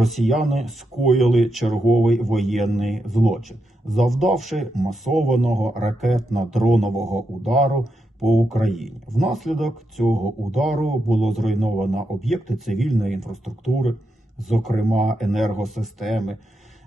росіяни скоїли черговий воєнний злочин, завдавши масованого ракетно-дронового удару по Україні. Внаслідок цього удару було зруйновано об'єкти цивільної інфраструктури, зокрема енергосистеми,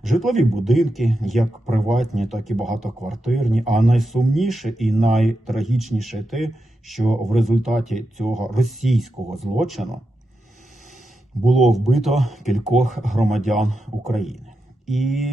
житлові будинки, як приватні, так і багатоквартирні. А найсумніше і найтрагічніше те, що в результаті цього російського злочину було вбито кількох громадян України. І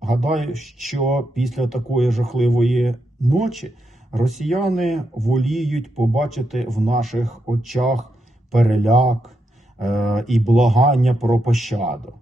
гадаю, що після такої жахливої ночі росіяни воліють побачити в наших очах переляк е, і благання про пощаду.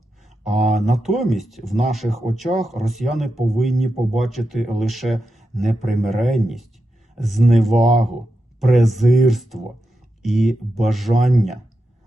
А натомість в наших очах росіяни повинні побачити лише непримиренність, зневагу, презирство і бажання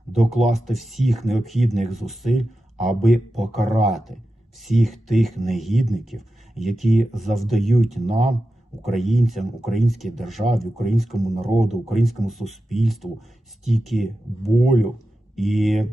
докласти всіх необхідних зусиль, аби покарати всіх тих негідників, які завдають нам, українцям, українській державі, українському народу, українському суспільству стільки болю і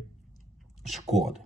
шкоди.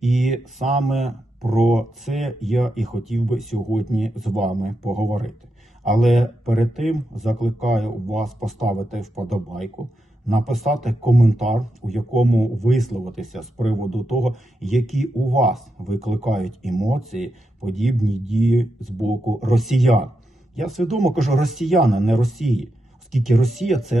І саме про це я і хотів би сьогодні з вами поговорити. Але перед тим закликаю вас поставити вподобайку, написати коментар, у якому висловитися з приводу того, які у вас викликають емоції подібні дії з боку росіян. Я свідомо кажу росіяни, не Росії, оскільки Росія це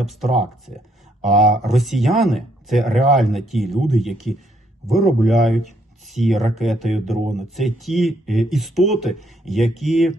абстракція, а росіяни це реально ті люди, які виробляють ці ракети і дрони. Це ті е, істоти, які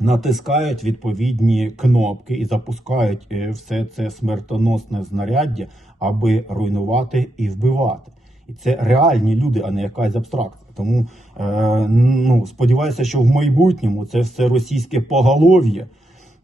натискають відповідні кнопки і запускають е, все це смертоносне знаряддя, аби руйнувати і вбивати. І це реальні люди, а не якась абстракція. Тому е, ну, сподіваюся, що в майбутньому це все російське поголов'я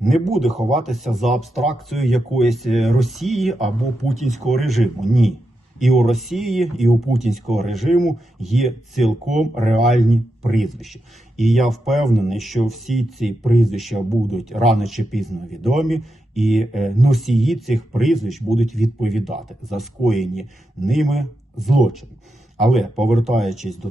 не буде ховатися за абстракцією якоїсь е, Росії або путінського режиму. Ні. І у Росії, і у путінського режиму є цілком реальні прізвища. І я впевнений, що всі ці прізвища будуть рано чи пізно відомі, і е, носії цих прізвищ будуть відповідати за скоєні ними злочини. Але повертаючись до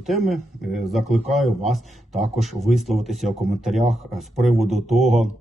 теми, е, закликаю вас також висловитися у коментарях е, з приводу того,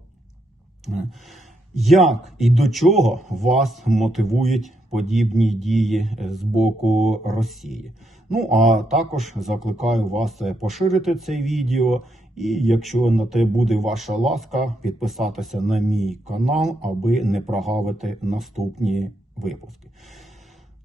як і до чого вас мотивують подібні дії е, з боку Росії. Ну а також закликаю вас е, поширити це відео. І якщо на те буде ваша ласка, підписатися на мій канал, аби не прогавити наступні випуски.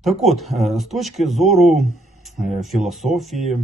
Так от, е, з точки зору філософії,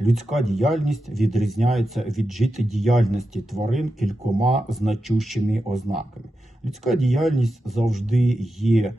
людська діяльність відрізняється від життєдіяльності тварин кількома значущими ознаками. Людська діяльність завжди є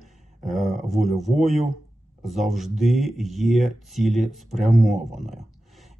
вольовою, завжди є цілеспрямованою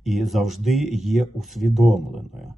і завжди є усвідомленою.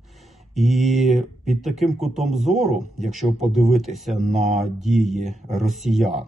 І під таким кутом зору, якщо подивитися на дії росіян,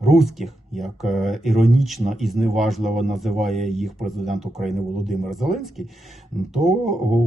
русських, як е, іронічно і зневажливо називає їх президент України Володимир Зеленський, то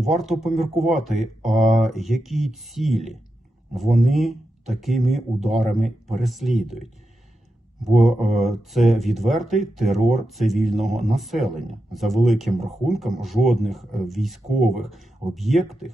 варто поміркувати, а які цілі вони такими ударами переслідують. Бо е, це відвертий терор цивільного населення. За великим рахунком, жодних е, військових об'єктів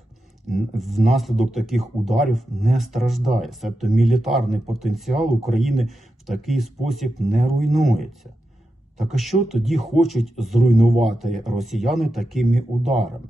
внаслідок таких ударів не страждає. Себто мілітарний потенціал України в такий спосіб не руйнується. Так а що тоді хочуть зруйнувати росіяни такими ударами?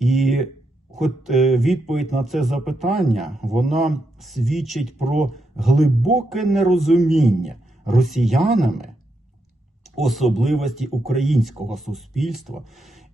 І хоч е, відповідь на це запитання вона свідчить про глибоке нерозуміння росіянами особливості українського суспільства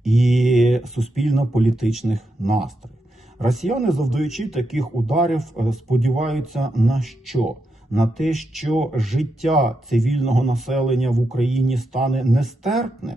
і суспільно-політичних настроїв. Росіяни, завдаючи таких ударів, е, сподіваються на що? На те, що життя цивільного населення в Україні стане нестерпним,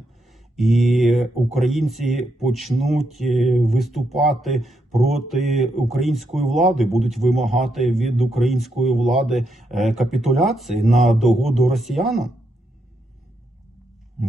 і українці почнуть е, виступати проти української влади, будуть вимагати від української влади е, капітуляції на догоду росіянам.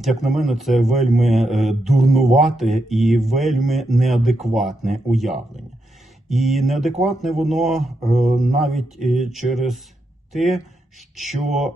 Як на мене, це вельми е, дурнувате і вельми неадекватне уявлення. І неадекватне воно навіть через те, що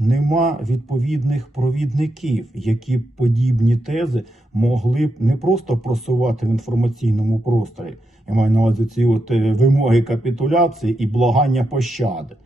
нема відповідних провідників, які б подібні тези могли б не просто просувати в інформаційному просторі. Я маю на увазі ці от е, вимоги капітуляції і благання пощади.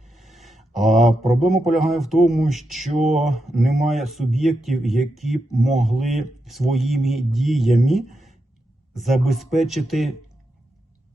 А проблема полягає в тому, що немає суб'єктів, які б могли своїми діями забезпечити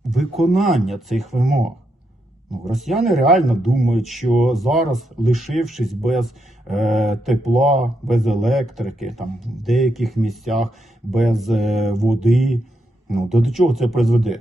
виконання цих вимог. Ну, росіяни реально думають, що зараз, лишившись без е, тепла, без електрики, там в деяких місцях без е, води, ну то до чого це призведе?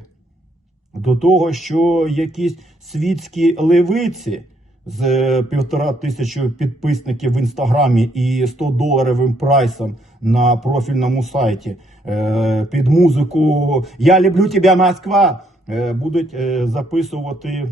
До того, що якісь світські левиці з е, півтора тисячі підписників в інстаграмі і 100 доларовим прайсом на профільному сайті е, під музику Я люблю тебе, Москва е, будуть е, записувати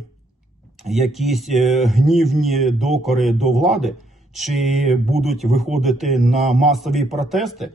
якісь е, гнівні докори до влади, чи будуть виходити на масові протести.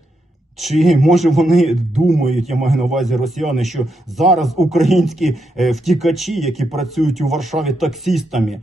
Чи може вони думають, я маю на увазі росіяни, що зараз українські е, втікачі, які працюють у Варшаві таксістами,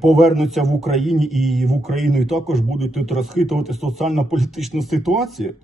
повернуться в Україні і в Україну і також будуть тут розхитувати соціально-політичну ситуацію?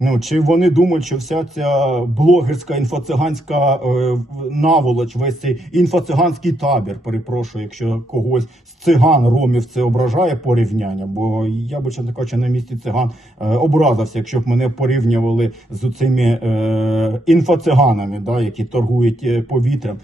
Ну, чи вони думають, що вся ця блогерська інфоциганська е, наволоч, весь цей інфоциганський табір, перепрошую, якщо когось з циган ромів це ображає порівняння, бо я би чесно кажучи, на місці циган е, образився, якщо б мене порівнювали з цими е, інфоциганами, да, які торгують е, повітрям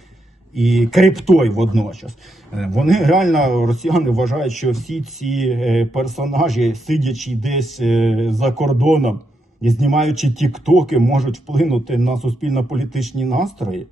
і криптою водночас. Е, Вони реально росіяни вважають, що всі ці е, персонажі, сидячи десь за кордоном і знімаючи тіктоки, можуть вплинути на суспільно-політичні настрої.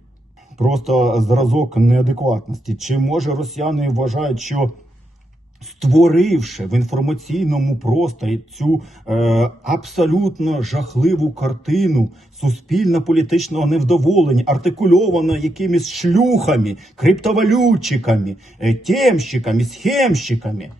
Просто зразок неадекватності. Чи може росіяни вважають, що створивши в інформаційному просторі цю е, абсолютно жахливу картину суспільно-політичного невдоволення, артикульовано якимись шлюхами, криптовалютчиками, е, темщиками, схемщиками,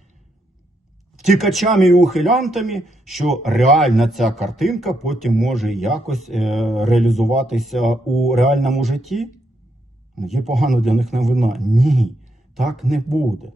втікачами і ухилянтами, що реальна ця картинка потім може якось е, реалізуватися у реальному житті? Ну, Є погано для них новина. Ні, так не буде.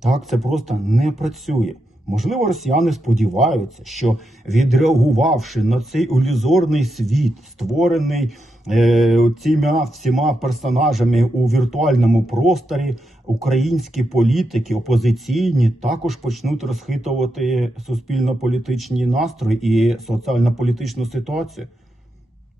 Так, це просто не працює. Можливо, росіяни сподіваються, що відреагувавши на цей ілюзорний світ, створений е, цими всіма персонажами у віртуальному просторі, українські політики, опозиційні, також почнуть розхитувати суспільно-політичні настрої і соціально-політичну ситуацію.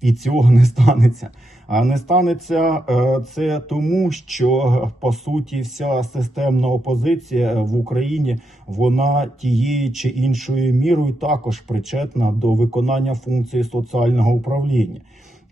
І цього не станеться. А не станеться е, це тому, що по суті вся системна опозиція в Україні вона тією чи іншою мірою також причетна до виконання функції соціального управління.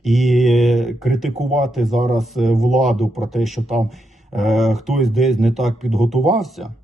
І критикувати зараз е, владу про те, що там е, хтось десь не так підготувався,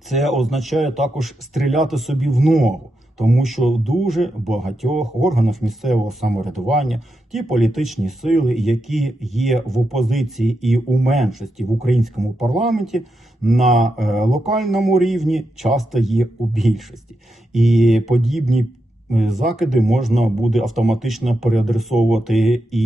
це означає також стріляти собі в ногу, тому що дуже багатьох органах місцевого самоврядування ті політичні сили, які є в опозиції і у меншості в українському парламенті, на е, локальному рівні часто є у більшості, і подібні е, закиди можна буде автоматично переадресовувати і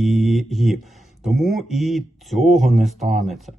їм. Тому і цього не станеться.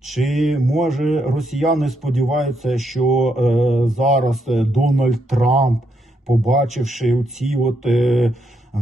Чи може росіяни сподіваються, що е, зараз е, Дональд Трамп, побачивши ці от е,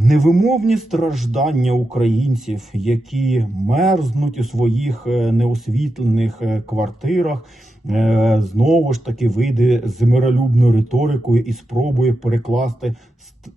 невимовні страждання українців, які мерзнуть у своїх е, неосвітлених е, квартирах, е, знову ж таки вийде з миролюбною риторикою і спробує перекласти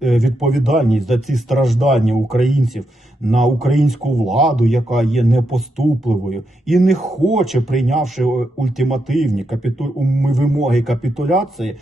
відповідальність за ці страждання українців на українську владу, яка є непоступливою, і не хоче, прийнявши ультимативні капіту... вимоги капітуляції,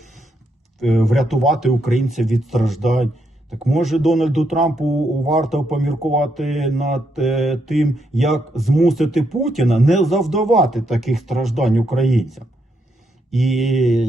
е, врятувати українців від страждань. Так може Дональду Трампу варто поміркувати над е, тим, як змусити Путіна не завдавати таких страждань українцям. І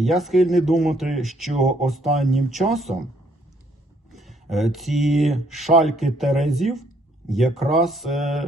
я схильний думати, що останнім часом е, ці шальки терезів якраз е,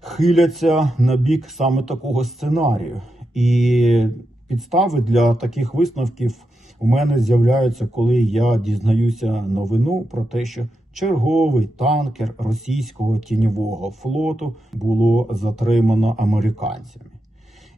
хиляться на бік саме такого сценарію. І підстави для таких висновків у мене з'являються, коли я дізнаюся новину про те, що черговий танкер російського тіньового флоту було затримано американцями.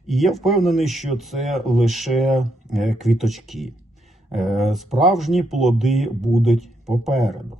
І я впевнений, що це лише е, квіточки. Е, Справжні плоди будуть попереду.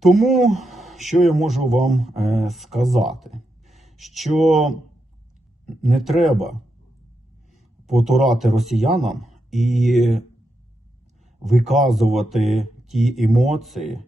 Тому, що я можу вам е, сказати, що не треба потурати росіянам і виказувати ті емоції,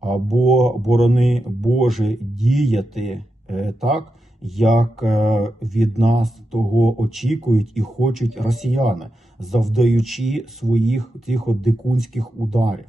або, борони Боже, діяти е, так, як е, від нас того очікують і хочуть росіяни, завдаючи своїх цих от дикунських ударів.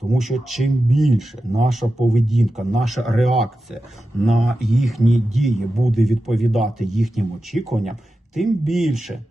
Тому що чим більше наша поведінка, наша реакція на їхні дії буде відповідати їхнім очікуванням, тим більше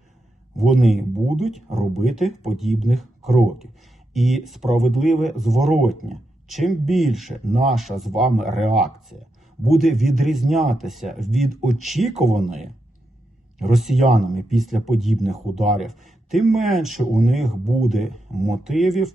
вони будуть робити подібних кроків. І справедливе зворотнє. Чим більше наша з вами реакція буде відрізнятися від очікуваної росіянами після подібних ударів, тим менше у них буде мотивів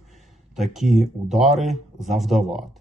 такі удари завдавати.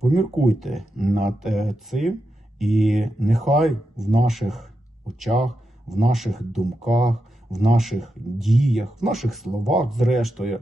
Поміркуйте над е, цим, і нехай в наших очах, в наших думках, в наших діях, в наших словах, зрештою,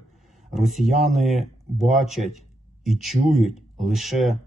росіяни бачать і чують лише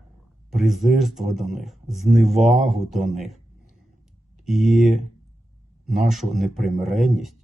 презирство до них, зневагу до них і нашу непримиренність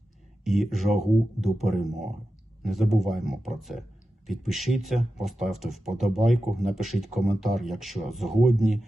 і жагу до перемоги. Не забуваємо про це. Підпишіться, поставте вподобайку, напишіть коментар, якщо згодні.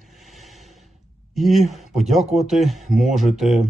І подякувати можете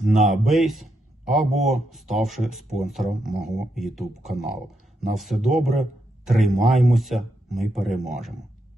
на Бейс або ставши спонсором мого YouTube каналу. На все добре, тримаймося, ми переможемо.